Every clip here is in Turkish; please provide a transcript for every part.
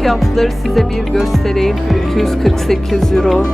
fiyatları size bir göstereyim. 248 euro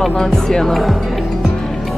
Balenciaga.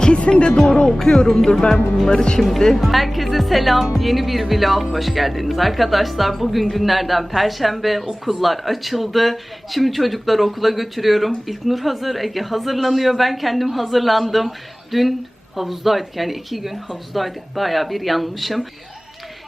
Kesin de doğru okuyorumdur ben bunları şimdi. Herkese selam. Yeni bir vlog. Hoş geldiniz arkadaşlar. Bugün günlerden perşembe. Okullar açıldı. Şimdi çocukları okula götürüyorum. İlknur hazır. Ege hazırlanıyor. Ben kendim hazırlandım. Dün havuzdaydık. Yani iki gün havuzdaydık. Baya bir yanmışım.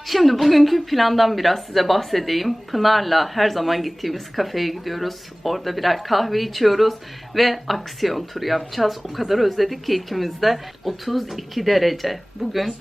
Şimdi bugünkü plandan biraz size bahsedeyim. Pınar'la her zaman gittiğimiz kafeye gidiyoruz. Orada birer kahve içiyoruz ve aksiyon turu yapacağız. O kadar özledik ki ikimiz de 32 derece. Bugün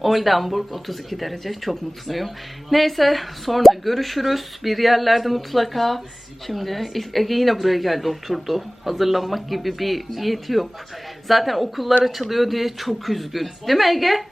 Oldenburg 32 derece. Çok mutluyum. Neyse sonra görüşürüz. Bir yerlerde mutlaka. Şimdi Ege yine buraya geldi oturdu. Hazırlanmak gibi bir niyeti yok. Zaten okullar açılıyor diye çok üzgün. Değil mi Ege?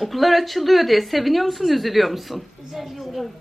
Okullar açılıyor diye seviniyor musun, üzülüyor musun? Üzülüyorum.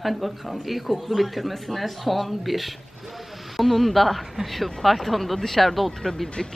Hadi bakalım. İlkokulu bitirmesine son bir. Sonunda şu faytonda dışarıda oturabildik.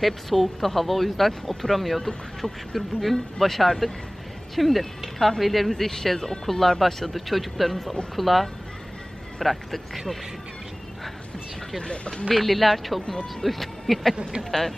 Hep soğukta hava o yüzden oturamıyorduk. Çok şükür bugün başardık. Şimdi kahvelerimizi içeceğiz. Okullar başladı. Çocuklarımızı okula bıraktık. Çok şükür. Şükürler. Veliler çok mutluydu gerçekten.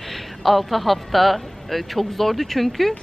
6 hafta e, çok zordu çünkü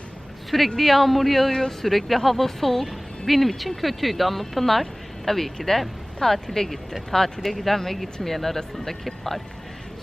sürekli yağmur yağıyor, sürekli hava soğuk. Benim için kötüydü ama Pınar tabii ki de tatile gitti. Tatile giden ve gitmeyen arasındaki fark.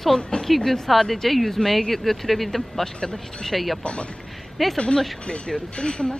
Son iki gün sadece yüzmeye gö- götürebildim. Başka da hiçbir şey yapamadık. Neyse buna şükrediyoruz değil mi Pınar?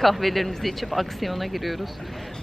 Kahvelerimizi içip aksiyona giriyoruz.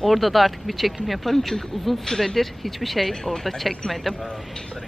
Orada da artık bir çekim yaparım çünkü uzun süredir hiçbir şey orada çekmedim.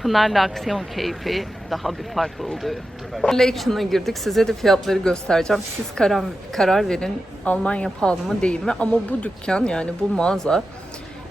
Pınar'la aksiyon keyfi daha bir farklı oluyor. Collection'a girdik. Size de fiyatları göstereceğim. Siz karar, karar verin Almanya pahalı mı değil mi? Ama bu dükkan yani bu mağaza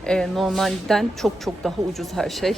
e, normalden çok çok daha ucuz her şey.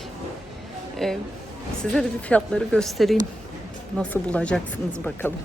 E, size de bir fiyatları göstereyim. Nasıl bulacaksınız bakalım.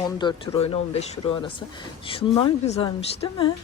14 euro ile 15 euro arası. Şunlar güzelmiş değil mi?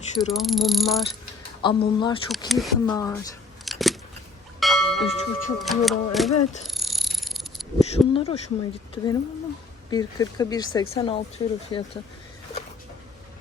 3 euro mumlar. Aa, mumlar çok iyi Pınar. 3,5 euro evet. Şunlar hoşuma gitti benim ama. 1.40'a 1.86 euro fiyatı.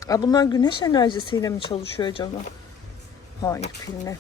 Aa, bunlar güneş enerjisiyle mi çalışıyor acaba? Hayır pille.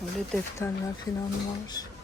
Şöyle defterler falan var.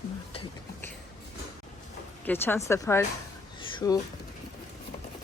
Şunlar teknik. Geçen sefer şu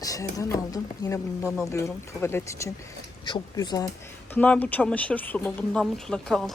şeyden aldım. Yine bundan alıyorum tuvalet için. Çok güzel. Pınar bu çamaşır sulu. Bundan mutlaka al.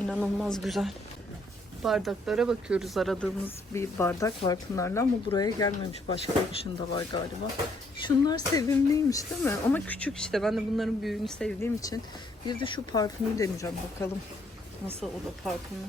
İnanılmaz güzel. Bardaklara bakıyoruz. Aradığımız bir bardak var Pınar'la ama buraya gelmemiş. Başka bir dışında var galiba. Şunlar sevimliymiş değil mi? Ama küçük işte. Ben de bunların büyüğünü sevdiğim için. Bir de şu parfümü deneyeceğim bakalım. Nasıl o da parfümü.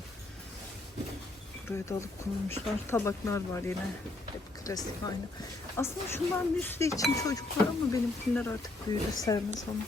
Buraya da alıp koymuşlar. Tabaklar var yine. Hep klasik aynı. Aslında şunlar müsli için çocuklar ama benimkiler artık büyüdü sevmez onu.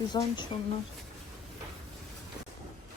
Güzelmiş onlar.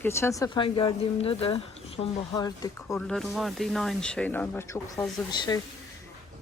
Geçen sefer geldiğimde de sonbahar dekorları vardı. Yine aynı şeyler var. Çok fazla bir şey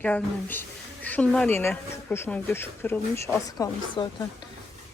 gelmemiş. Şunlar yine çok hoşuma gidiyor. Şu kırılmış. Az kalmış zaten.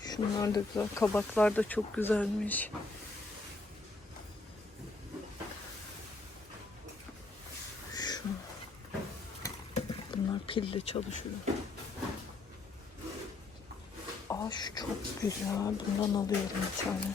Şunlar da güzel. Kabaklar da çok güzelmiş. Şu. Bunlar pille çalışıyor. Aa şu çok güzel. Bundan alıyorum bir tane.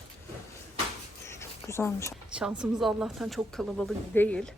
Şu çok güzelmiş. Şansımız Allah'tan çok kalabalık değil.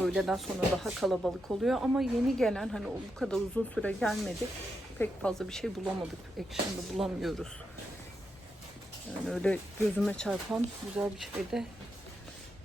Öğleden sonra daha kalabalık oluyor ama yeni gelen hani bu kadar uzun süre gelmedik. Pek fazla bir şey bulamadık. Action'da bulamıyoruz. Yani öyle gözüme çarpan güzel bir şey de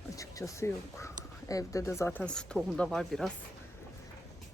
açıkçası yok. Evde de zaten stoğumda var biraz.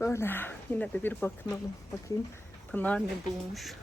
Böyle yine de bir bakınalım. Bakayım Pınar ne bulmuş.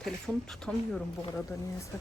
Telefonu tutamıyorum bu arada niyeyse.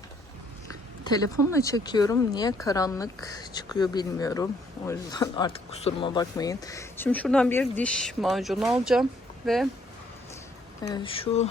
Telefonla çekiyorum. Niye karanlık çıkıyor bilmiyorum. O yüzden artık kusuruma bakmayın. Şimdi şuradan bir diş macunu alacağım ve e, şu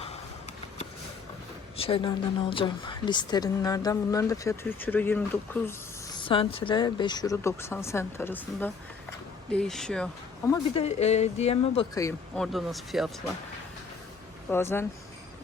şeylerden alacağım. Listerinlerden. Bunların da fiyatı 3 euro 29 sent ile 5 euro 90 sent arasında değişiyor. Ama bir de e, DM'e bakayım. Orada nasıl fiyatlar. Bazen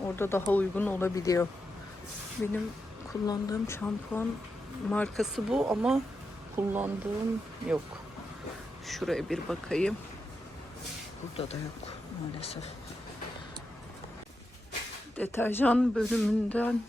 orada daha uygun olabiliyor. Benim kullandığım şampuan markası bu ama kullandığım yok. Şuraya bir bakayım. Burada da yok maalesef. Deterjan bölümünden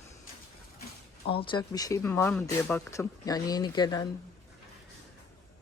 alacak bir şeyim var mı diye baktım. Yani yeni gelen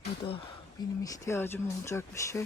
ya da benim ihtiyacım olacak bir şey.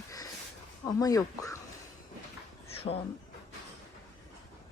Ama yok. Şu an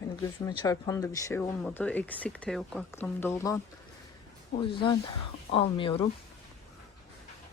hani gözüme çarpan da bir şey olmadı. Eksik de yok aklımda olan. O yüzden almıyorum.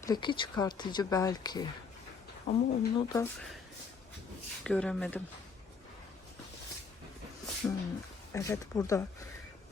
Leke çıkartıcı belki. Ama onu da göremedim. Hmm, evet burada.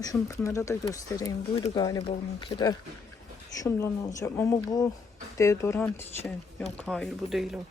Şunu Pınar'a da göstereyim. Buydu galiba onunki de. Şundan alacağım. Ama bu deodorant için. Yok hayır bu değil o.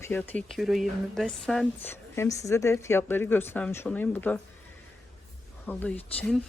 Fiyatı 2 euro 25 cent. Hem size de fiyatları göstermiş olayım. Bu da halı için.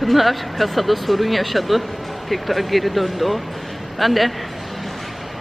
Pınar kasada sorun yaşadı. Tekrar geri döndü o. Ben de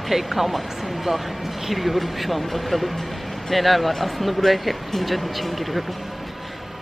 TK Maxim'da giriyorum şu an bakalım neler var. Aslında buraya hep fincan için giriyorum.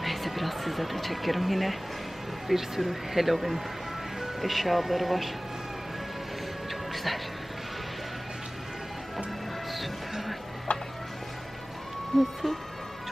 Neyse biraz size de çekerim. Yine bir sürü Halloween eşyaları var. Çok güzel. Süper. Nasıl?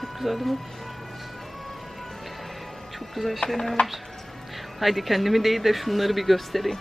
Çok güzel değil mi? Çok güzel şeyler var. Haydi kendimi değil de şunları bir göstereyim.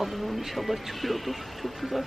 Allah'ım inşallah çıkıyordur. Çok güzel.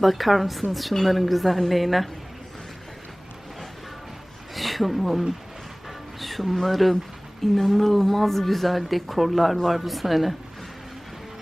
Bakar mısınız şunların güzelliğine? Şunun, şunların inanılmaz güzel dekorlar var bu sene.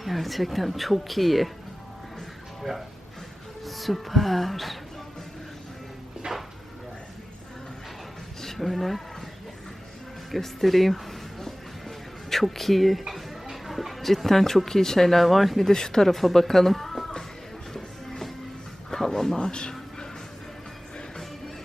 Gerçekten çok iyi. Süper. Şöyle göstereyim. Çok iyi. Cidden çok iyi şeyler var. Bir de şu tarafa bakalım. Tavalar.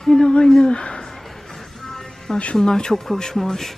Yine aynı. Ha, şunlar çok hoşmuş.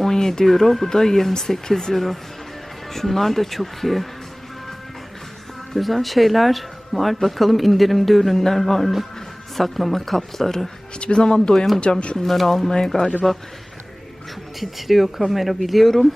17 euro. Bu da 28 euro. Şunlar da çok iyi. Güzel şeyler var. Bakalım indirimde ürünler var mı? Saklama kapları. Hiçbir zaman doyamayacağım şunları almaya galiba. Çok titriyor kamera biliyorum.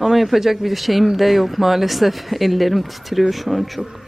Ama yapacak bir şeyim de yok maalesef. Ellerim titriyor şu an çok.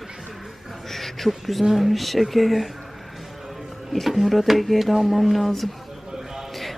Şu çok güzelmiş Ege'ye. İlk Murat Ege'ye de almam lazım.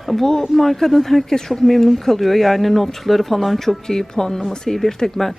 Bu markadan herkes çok memnun kalıyor. Yani notları falan çok iyi, puanlaması iyi. Bir tek ben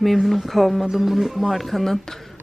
memnun kalmadım bu markanın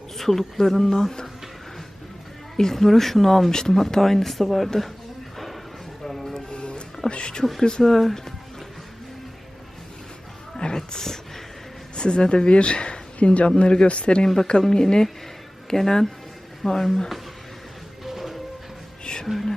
suluklarından. İlk Nur'a şunu almıştım. Hatta aynısı vardı. Ay, şu çok güzel. Evet. Size de bir fincanları göstereyim. Bakalım yeni gelen var mı? Şöyle.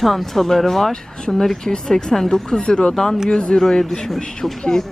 Çantaları var. Şunlar 289 Euro'dan 100 Euro'ya düşmüş. Çok iyi.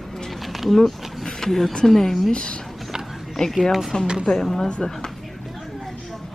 Bunun fiyatı neymiş? Ege'ye alsam bunu beğenmez de.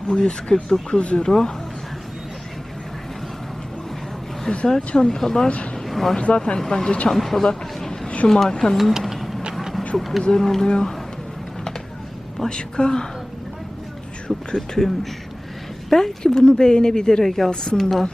Bu 149 Euro. Güzel çantalar var. Zaten bence çantalar şu markanın çok güzel oluyor. Başka şu kötüymüş. Belki bunu beğenebilir Ege aslında.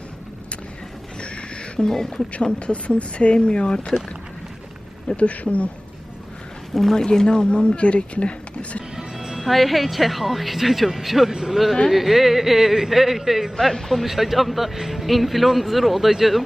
Şunu okul çantasını sevmiyor artık. Ya da şunu. Ona yeni almam gerekli. Mesela Hay hey çe hakikaten şöyle hey, hey, hey, hey, ben konuşacağım da influencer olacağım.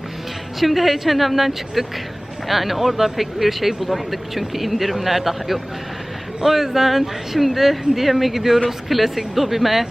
Şimdi H&M'den çıktık. Yani orada pek bir şey bulamadık çünkü indirimler daha yok. O yüzden şimdi DM'e gidiyoruz klasik Dobim'e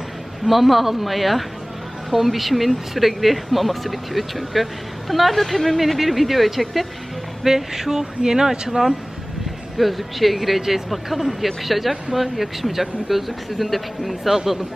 mama almaya. Tombişimin sürekli maması bitiyor çünkü. Pınar da temin beni bir videoya çekti. Ve şu yeni açılan gözlükçüye gireceğiz. Bakalım yakışacak mı, yakışmayacak mı gözlük? Sizin de fikrinizi alalım.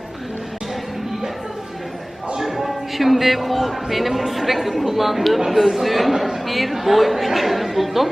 Şimdi bu benim sürekli kullandığım gözlüğün bir boy küçüğünü buldum.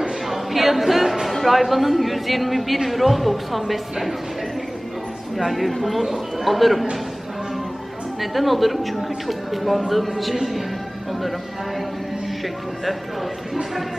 Fiyatı Ray-Ban'ın 121 euro 95 cent. Yani bunu alırım. Neden alırım? Çünkü çok kullandığım için alırım. Şu şekilde.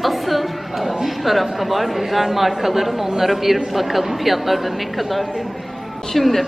Asıl şu tarafta var güzel markaların. Onlara bir bakalım fiyatlarda ne kadar. Şimdi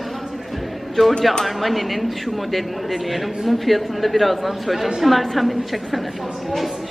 Giorgio Armani'nin şu modelini deneyelim. Bunun fiyatını da birazdan söyleyeceğim. Pınar sen beni çeksene.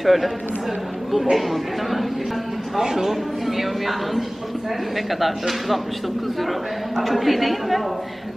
Şöyle. Bu olmadı değil mi? Şu Miu Miu'nun ne kadar? 469 euro. Çok iyi değil mi?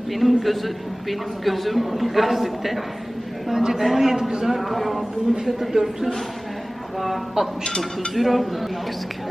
Benim gözü benim gözüm bu gözlükte. Bence gayet güzel duruyor. Bunun fiyatı 469 euro. Gözüküyor.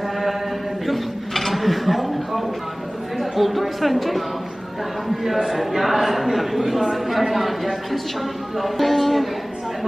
Oldu mu sence? Keseceğim.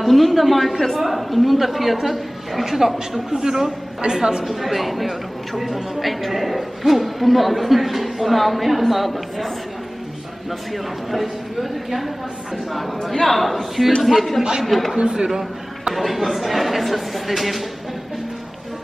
Bunun da markası, bunun da fiyatı 369 euro. Esas bunu beğeniyorum. Çok bunu, en çok bu. Bunu alın. Onu almayın, bunu alın siz. Nasıl yanılttı? 279 euro. Esas istediğim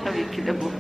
tabii ki de bu.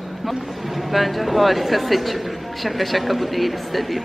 Bence harika seçim. Şaka şaka bu değil istediğim.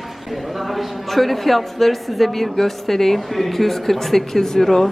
Şöyle fiyatları size bir göstereyim. 248 euro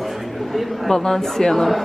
Balenciaga.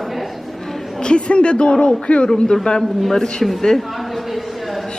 Kesin de doğru okuyorumdur ben bunları şimdi.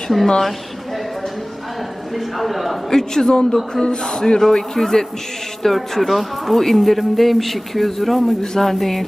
Şunlar 319 euro, 274 euro. Bu indirimdeymiş 200 euro ama güzel değil.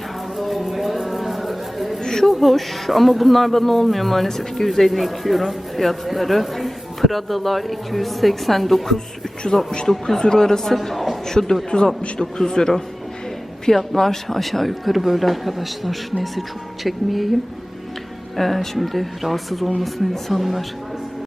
Şu hoş ama bunlar bana olmuyor maalesef 252 euro fiyatları. Pradalar 289 369 euro arası. Şu 469 euro. Fiyatlar aşağı yukarı böyle arkadaşlar. Neyse çok çekmeyeyim. Ee, şimdi rahatsız olmasın insanlar.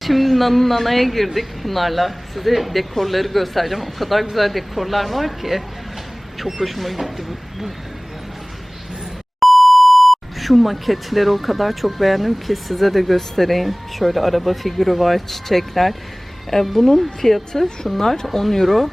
Şimdi Nan Nana'ya girdik bunlarla. Size dekorları göstereceğim. O kadar güzel dekorlar var ki. Çok hoşuma gitti bu. bu şu maketleri o kadar çok beğendim ki size de göstereyim. Şöyle araba figürü var, çiçekler. Ee, bunun fiyatı şunlar 10 euro.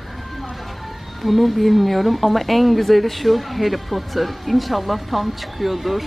Bunu bilmiyorum ama en güzeli şu Harry Potter. İnşallah tam çıkıyordur.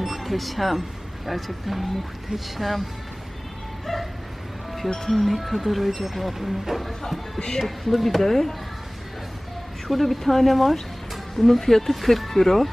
Muhteşem. Gerçekten muhteşem. Fiyatı ne kadar acaba bunun? Işıklı bir de. Şurada bir tane var. Bunun fiyatı 40 euro.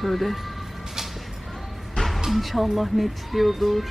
Şöyle. İnşallah netliyordur.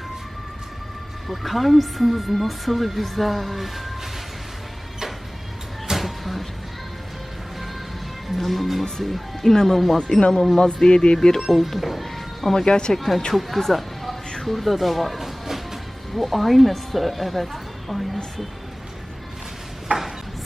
Bakar mısınız nasıl güzel. Süper. İnanılmaz iyi. İnanılmaz, inanılmaz diye diye bir oldu. Ama gerçekten çok güzel. Şurada da var. Bu aynısı, evet. Aynısı.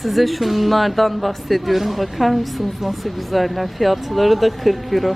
Size şunlardan bahsediyorum. Bakar mısınız nasıl güzeller. Fiyatları da 40 euro.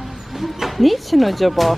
Ne için acaba?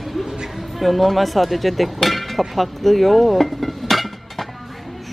Yo, normal sadece dekor. Kapaklı yok.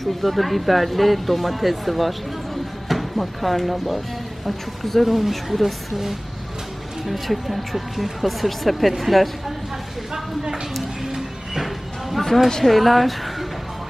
Şurada da biberli domatesli var. Makarna var. Ay çok güzel olmuş burası. Gerçekten çok iyi. Hasır sepetler. Güzel şeyler.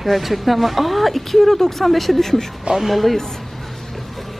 Gerçekten var. Aa 2 euro 95'e düşmüş. Almalıyız.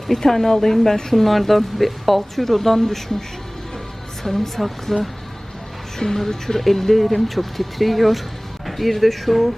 Bir tane alayım ben şunlardan. Bir 6 eurodan düşmüş. Sarımsaklı. Şunları çürü ellerim çok titriyor. Bir de şu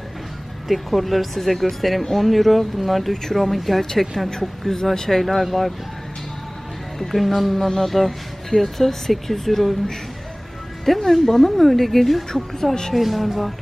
dekorları size göstereyim. 10 euro. Bunlar da 3 euro ama gerçekten çok güzel şeyler var. Bugün Nana'da fiyatı 8 euroymuş. Değil mi? Bana mı öyle geliyor? Çok güzel şeyler var.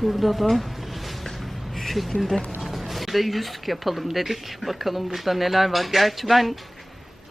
Şurada da şu şekilde. Ve yüzük yapalım dedik. Bakalım burada neler var. Gerçi ben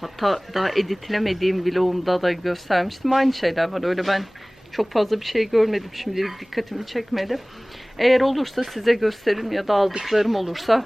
hatta daha editlemediğim vlogumda da göstermiştim. Aynı şeyler var. Öyle ben çok fazla bir şey görmedim. Şimdilik dikkatimi çekmedi. Eğer olursa size gösteririm ya da aldıklarım olursa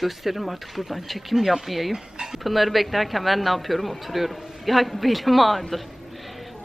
gösteririm. Artık buradan çekim yapmayayım. Pınar'ı beklerken ben ne yapıyorum? Oturuyorum. Ya belim ağrıdı.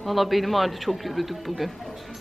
Valla belim ağrıdı. Çok yürüdük bugün.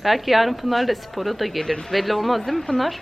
Belki yarın Pınar'la spora da geliriz. Belli olmaz değil mi Pınar?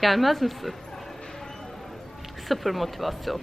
Gelmez misin? Sıfır motivasyon.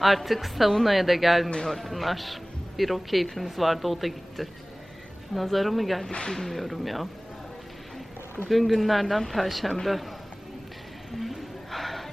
Artık saunaya da gelmiyor bunlar. Bir o keyfimiz vardı o da gitti. Nazara mı geldik bilmiyorum ya. Bugün günlerden perşembe.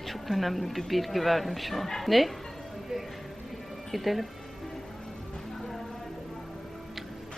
Çok önemli bir bilgi verdim şu an. Ne? Gidelim.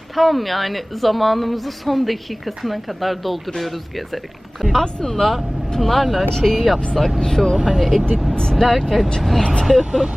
Tam yani zamanımızı son dakikasına kadar dolduruyoruz gezerek. Aslında Pınar'la şeyi yapsak şu hani editlerken çıkarttığım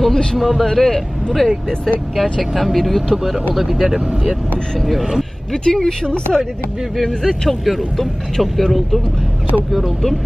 konuşmaları buraya eklesek gerçekten bir YouTuber olabilirim diye düşünüyorum. Bütün gün şunu söyledik birbirimize çok yoruldum, çok yoruldum, çok yoruldum.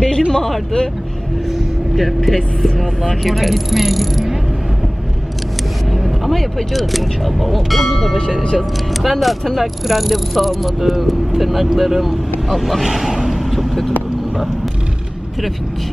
Belim ağrıdı. Ya pes vallahi Oraya pes. gitmeye gitmeye. Ama yapacağız inşallah. Onu da başaracağız. Ben daha tırnak randevusu almadım. Tırnaklarım Allah çok kötü durumda. Trafik.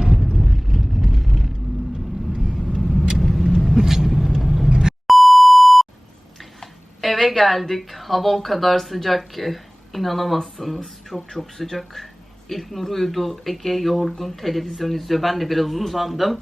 Eve geldik. Hava o kadar sıcak ki inanamazsınız. Çok çok sıcak. İlk Nur uyudu. Ege yorgun televizyon izliyor. Ben de biraz uzandım.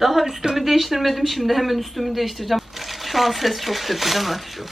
Daha üstümü değiştirmedim. Şimdi hemen üstümü değiştireceğim. Şu an ses çok kötü değil mi? Şu.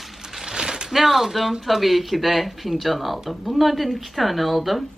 Ne aldım? Tabii ki de fincan aldım. Bunlardan iki tane aldım.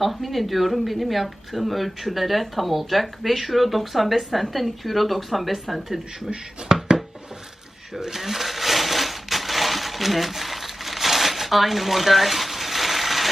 Tahmin ediyorum benim yaptığım ölçülere tam olacak. 5 euro 95 centten 2 euro 95 cente düşmüş. Şöyle. Yine aynı model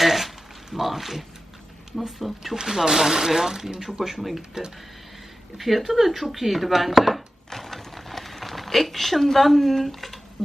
ve mavi. Nasıl? Çok güzel bence ya. Benim çok hoşuma gitti. Fiyatı da çok iyiydi bence. Action'dan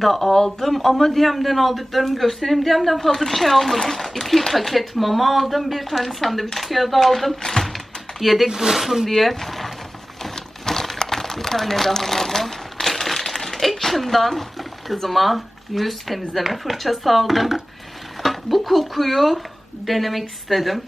da aldım ama DM'den aldıklarımı göstereyim. DM'den fazla bir şey almadım. İki paket mama aldım. Bir tane sandviç kağıdı aldım. Yedek dursun diye. Bir tane daha mama. Action'dan kızıma yüz temizleme fırçası aldım. Bu kokuyu denemek istedim.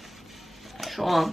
Şu an.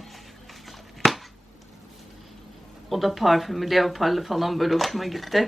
O da parfümü, leoparlı falan böyle hoşuma gitti.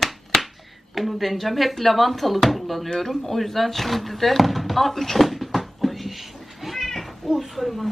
Bunu deneyeceğim. Hep lavantalı kullanıyorum. O yüzden şimdi de... Aa 3... Ay. Oh sorry bana.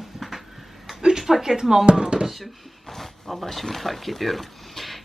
3 paket mama almışım. Vallahi şimdi fark ediyorum.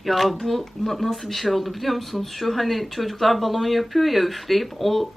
Ya bu na- nasıl bir şey oldu biliyor musunuz? Şu hani çocuklar balon yapıyor ya üfleyip o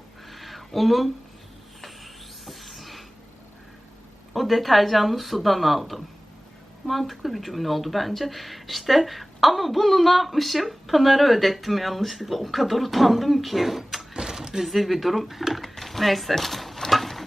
onun o deterjanlı sudan aldım. Mantıklı bir cümle oldu bence. İşte ama bunu ne yapmışım? Pınar'a ödettim yanlışlıkla. O kadar utandım ki. Rezil bir durum. Neyse.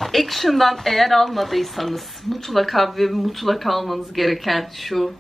Action'dan eğer almadıysanız mutlaka ve mutlaka almanız gereken şu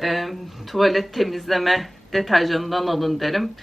e, tuvalet temizleme deterjanından alın derim.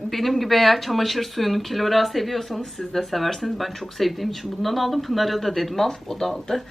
Benim gibi eğer çamaşır suyunu kilora seviyorsanız siz de seversiniz. Ben çok sevdiğim için bundan aldım. Pınar'a da dedim al. O da aldı.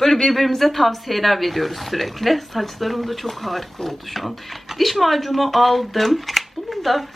Böyle birbirimize tavsiyeler veriyoruz sürekli. Saçlarım da çok harika oldu şu an. Diş macunu aldım. Bunun da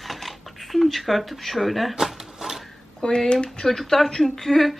kutusunu çıkartıp şöyle koyayım. Çocuklar çünkü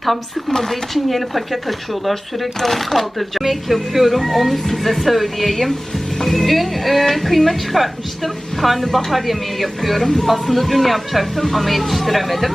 tam sıkmadığı için yeni paket açıyorlar. Sürekli onu kaldıracağım. Yemek yapıyorum. Onu size söyleyeyim. Dün e, kıyma çıkartmıştım. Karnabahar yemeği yapıyorum. Aslında dün yapacaktım ama yetiştiremedim.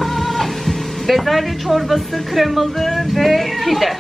Bezelye çorbası, kremalı ve pide.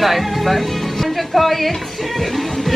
Gayet güzel. Bence gayet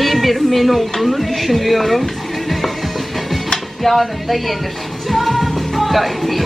iyi bir menü olduğunu düşünüyorum. Yarın da yenir. Gayet iyi.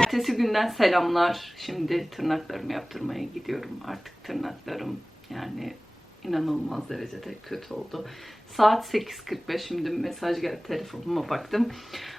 Ertesi günden selamlar. Şimdi tırnaklarımı yaptırmaya gidiyorum. Artık tırnaklarım yani inanılmaz derecede kötü oldu. Saat 8.45 şimdi mesaj geldi telefonuma baktım.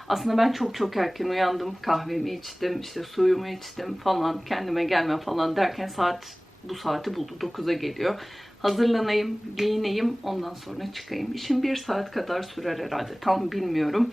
Aslında ben çok çok erken uyandım. Kahvemi içtim, işte suyumu içtim falan. Kendime gelme falan derken saat bu saati buldu. 9'a geliyor. Hazırlanayım, giyineyim, ondan sonra çıkayım. İşim bir saat kadar sürer herhalde. Tam bilmiyorum.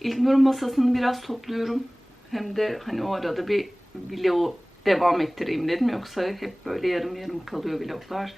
İlknur'un masasını biraz topluyorum. Hem de hani o arada bir vlog devam ettireyim dedim. Yoksa hep böyle yarım yarım kalıyor vloglar.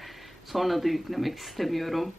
Sonra da yüklemek istemiyorum.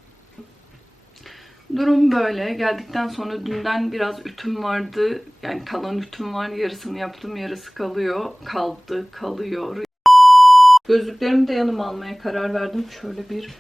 Durum böyle. Geldikten sonra dünden biraz ütüm vardı. Yani kalan ütüm var. Yarısını yaptım, yarısı kalıyor. Kaldı, kalıyor. Gözlüklerimi de yanıma almaya karar verdim. Şöyle bir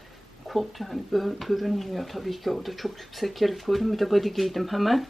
kot yani gör- görünmüyor tabii ki orada. Çok yüksek yere koydum. Bir de body giydim hemen.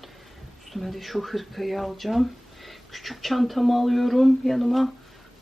Üstüme de şu hırkayı alacağım. Küçük çantamı alıyorum yanıma.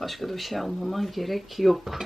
Başka da bir şey almama gerek yok.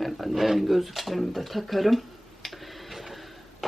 De gözlüklerimi de takarım.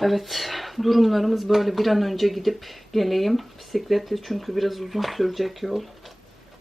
Evet, durumlarımız böyle. Bir an önce gidip geleyim. Bisikletle çünkü biraz uzun sürecek yol.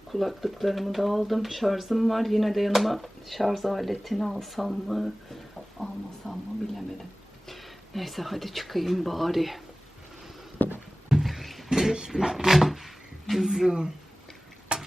Kulaklıklarımı da aldım. Şarjım var. Yine de yanıma şarj aletini alsam mı, almasam mı bilemedim. Neyse hadi çıkayım bari. Richtig gut. So.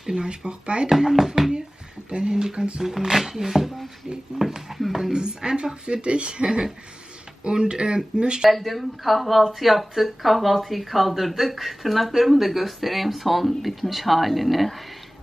Genau, ich brauche beide Hände von dir. Dein Handy kannst du ruhig hier drüber legen. Dann ist es einfach für dich. Und äh, misch Geldim, kahvaltı yaptık, kahvaltıyı kaldırdık. Tırnaklarımı da göstereyim son bitmiş halini.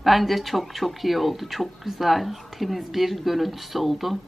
Bence çok çok iyi oldu, çok güzel, temiz bir görüntüsü oldu.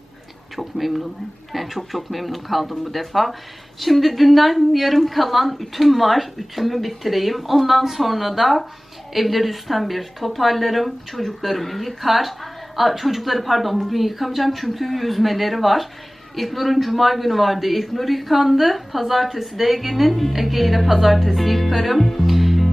Çok memnunum. Yani çok çok memnun kaldım bu defa. Şimdi dünden yarım kalan ütüm var. Ütümü bitireyim. Ondan sonra da evleri üstten bir toparlarım. Çocuklarımı yıkar. Aa, çocukları pardon bugün yıkamayacağım çünkü yüzmeleri var. İlknur'un cuma günü vardı. İlknur yıkandı. Pazartesi de Ege'nin. Ege ile pazartesi yıkarım.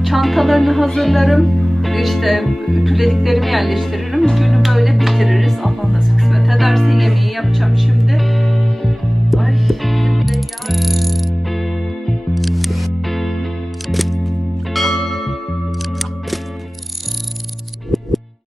Çantalarını hazırlarım. İşte ütülediklerimi yerleştiririm. Günü böyle bitiririm isterse yemeği yapacağım şimdi. Ay hem de ya.